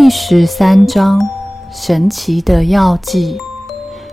第十三章：神奇的药剂。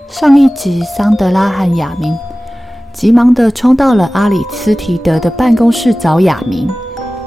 上一集，桑德拉和亚明急忙地冲到了阿里斯提德的办公室找亚明。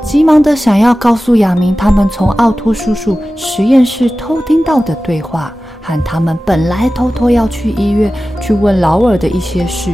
急忙的想要告诉亚明，他们从奥托叔叔实验室偷听到的对话，和他们本来偷偷要去医院去问劳尔的一些事。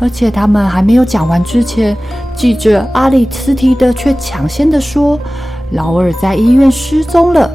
而且他们还没有讲完之前，记者阿里斯提德却抢先的说，劳尔在医院失踪了，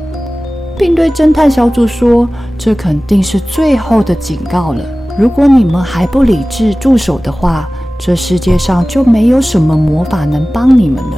并对侦探小组说，这肯定是最后的警告了。如果你们还不理智住手的话，这世界上就没有什么魔法能帮你们了。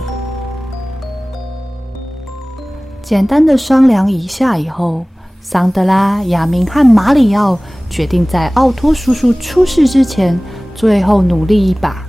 简单的商量一下以后，桑德拉、亚明和马里奥决定在奥托叔叔出事之前，最后努力一把。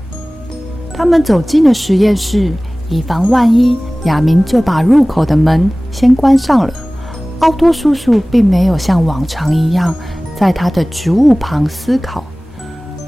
他们走进了实验室，以防万一，亚明就把入口的门先关上了。奥托叔叔并没有像往常一样在他的植物旁思考。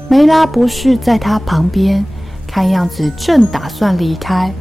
梅拉博士在他旁边，看样子正打算离开。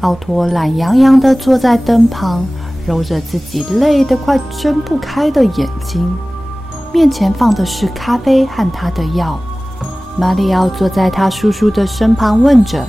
奥托懒洋洋地坐在灯旁，揉着自己累得快睁不开的眼睛。面前放的是咖啡和他的药。马里奥坐在他叔叔的身旁，问着：“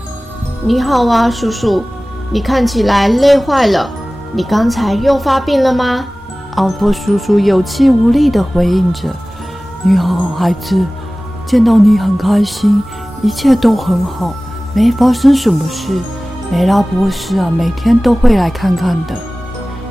你好啊，叔叔，你看起来累坏了。你刚才又发病了吗？”奥托叔叔有气无力地回应着：“你好，孩子，见到你很开心，一切都很好，没发生什么事。”梅拉博士啊，每天都会来看看的。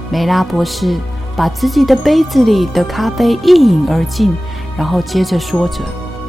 梅拉博士把自己的杯子里的咖啡一饮而尽，然后接着说着：“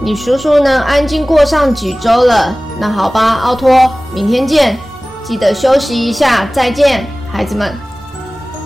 你叔叔呢安静过上几周了？那好吧，奥托，明天见，记得休息一下。再见，孩子们。”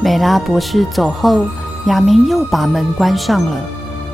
梅拉博士走后，亚明又把门关上了。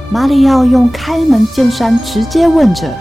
马里奥用开门见山直接问着：“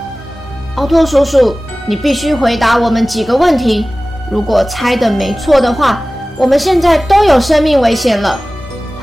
奥托叔叔，你必须回答我们几个问题。”如果猜的没错的话，我们现在都有生命危险了。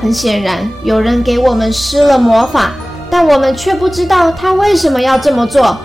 很显然，有人给我们施了魔法，但我们却不知道他为什么要这么做。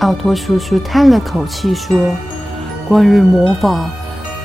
奥托叔叔叹了口气说：“关于魔法，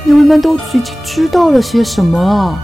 你们都已经知道了些什么啊？”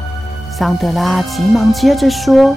桑德拉急忙接着说：“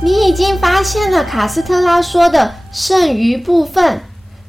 你已经发现了卡斯特拉说的剩余部分，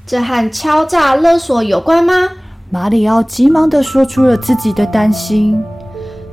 这和敲诈勒索有关吗？”马里奥急忙地说出了自己的担心：“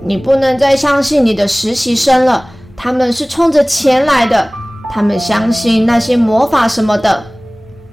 你不能再相信你的实习生了，他们是冲着钱来的，他们相信那些魔法什么的。”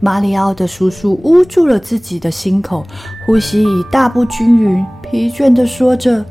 马里奥的叔叔捂住了自己的心口，呼吸已大不均匀，疲倦地说着：“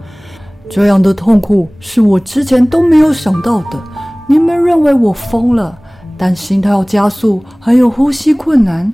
这样的痛苦是我之前都没有想到的。你们认为我疯了，但心跳加速，还有呼吸困难，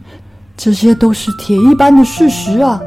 这些都是铁一般的事实啊。”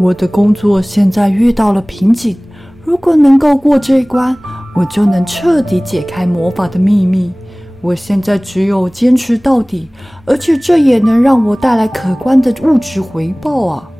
我的工作现在遇到了瓶颈，如果能够过这一关，我就能彻底解开魔法的秘密。我现在只有坚持到底，而且这也能让我带来可观的物质回报啊！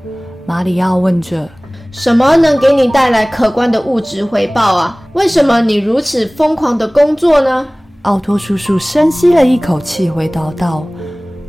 马里奥问着：“什么能给你带来可观的物质回报啊？为什么你如此疯狂的工作呢？”奥托叔叔深吸了一口气，回答道。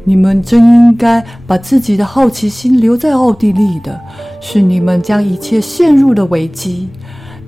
你们真应该把自己的好奇心留在奥地利的，是你们将一切陷入了危机。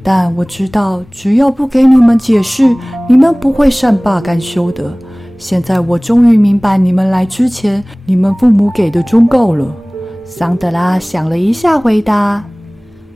但我知道，只要不给你们解释，你们不会善罢甘休的。现在我终于明白你们来之前，你们父母给的忠告了。桑德拉想了一下，回答：“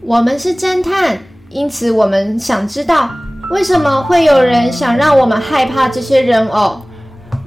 我们是侦探，因此我们想知道，为什么会有人想让我们害怕这些人偶。”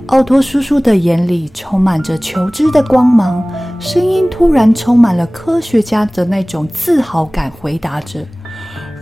奥托叔叔的眼里充满着求知的光芒，声音突然充满了科学家的那种自豪感，回答着：“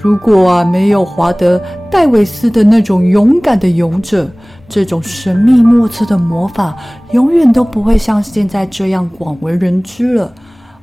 如果啊，没有华德·戴维斯的那种勇敢的勇者，这种神秘莫测的魔法永远都不会像现在这样广为人知了。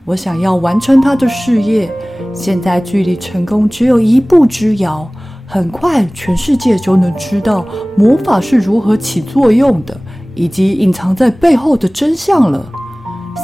我想要完成他的事业，现在距离成功只有一步之遥。很快，全世界就能知道魔法是如何起作用的，以及隐藏在背后的真相了。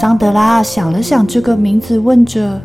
桑德拉想了想这个名字，问着：“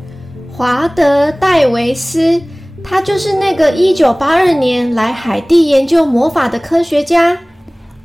华德·戴维斯，他就是那个一九八二年来海地研究魔法的科学家？”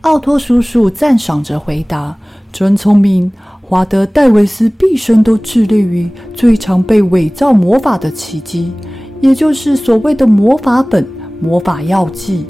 奥托叔叔赞赏着回答：“真聪明。”华德·戴维斯毕生都致力于最常被伪造魔法的奇迹，也就是所谓的魔法本、魔法药剂。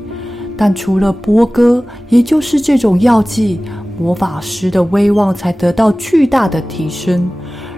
但除了波哥，也就是这种药剂，魔法师的威望才得到巨大的提升。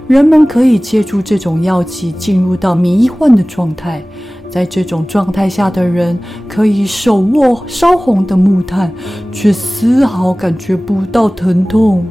人们可以借助这种药剂进入到迷幻的状态，在这种状态下的人可以手握烧红的木炭，却丝毫感觉不到疼痛。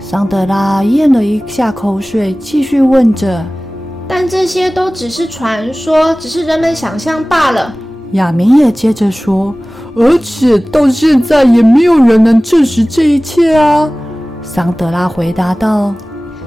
桑德拉咽了一下口水，继续问着：“但这些都只是传说，只是人们想象罢了。”亚明也接着说：“而且到现在也没有人能证实这一切啊。”桑德拉回答道：“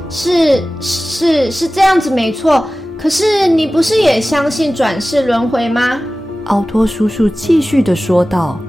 是是是这样子，没错。可是你不是也相信转世轮回吗？”奥托叔叔继续的说道。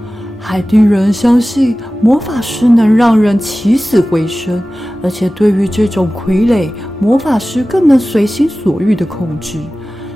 海地人相信魔法师能让人起死回生，而且对于这种傀儡，魔法师更能随心所欲的控制。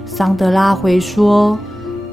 桑德拉回说：“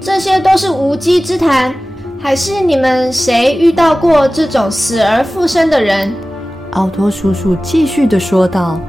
这些都是无稽之谈，还是你们谁遇到过这种死而复生的人？”奥托叔叔继续的说道：“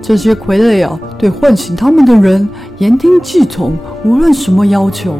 这些傀儡啊，对唤醒他们的人言听计从，无论什么要求。”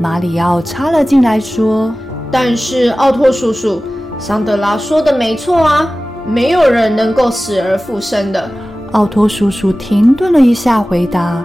马里奥插了进来说。但是奥托叔叔，桑德拉说的没错啊，没有人能够死而复生的。奥托叔叔停顿了一下，回答：“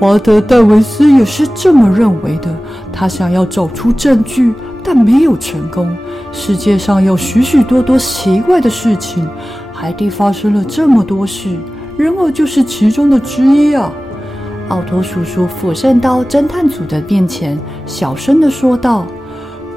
华德·戴维斯也是这么认为的。他想要找出证据，但没有成功。世界上有许许多多奇怪的事情，海地发生了这么多事，人偶就是其中的之一啊。”奥托叔叔俯身到侦探组的面前，小声的说道。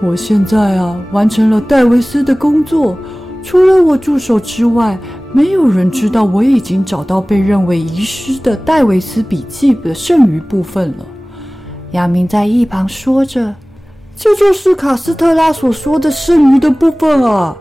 我现在啊，完成了戴维斯的工作。除了我助手之外，没有人知道我已经找到被认为遗失的戴维斯笔记的剩余部分了。亚明在一旁说着：“这就是卡斯特拉所说的剩余的部分啊！”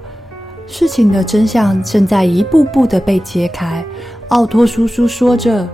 事情的真相正在一步步的被揭开。奥托叔叔说着：“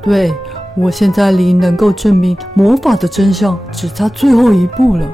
对，我现在离能够证明魔法的真相只差最后一步了。”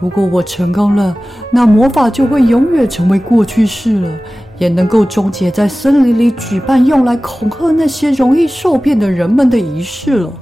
如果我成功了，那魔法就会永远成为过去式了，也能够终结在森林里举办用来恐吓那些容易受骗的人们的仪式了。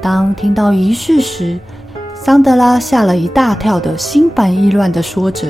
当听到仪式时，桑德拉吓了一大跳的，心烦意乱的说着：“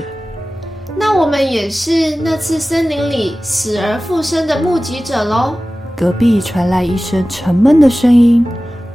那我们也是那次森林里死而复生的目击者喽？”隔壁传来一声沉闷的声音，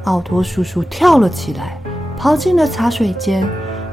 奥托叔叔跳了起来，跑进了茶水间。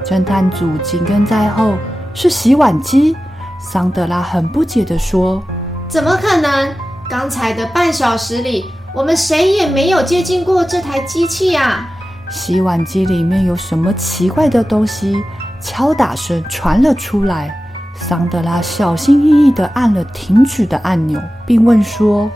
侦探组紧跟在后，是洗碗机。桑德拉很不解地说：“怎么可能？刚才的半小时里，我们谁也没有接近过这台机器呀！”洗碗机里面有什么奇怪的东西？敲打声传了出来。桑德拉小心翼翼地按了停止的按钮，并问说：“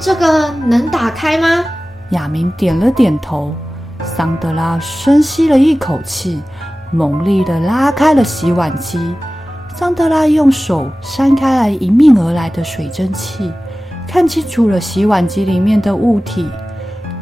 这个能打开吗？”亚明点了点头。桑德拉深吸了一口气。猛力地拉开了洗碗机，桑德拉用手扇开来迎面而来的水蒸气，看清楚了洗碗机里面的物体。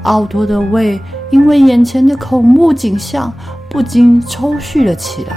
奥托的胃因为眼前的恐怖景象不禁抽搐了起来。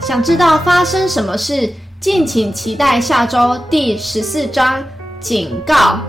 想知道发生什么事？敬请期待下周第十四章警告。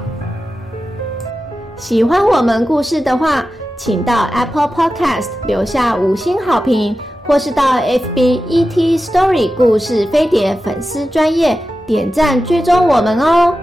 喜欢我们故事的话，请到 Apple Podcast 留下五星好评，或是到 FB ET Story 故事飞碟粉丝专业点赞追踪我们哦。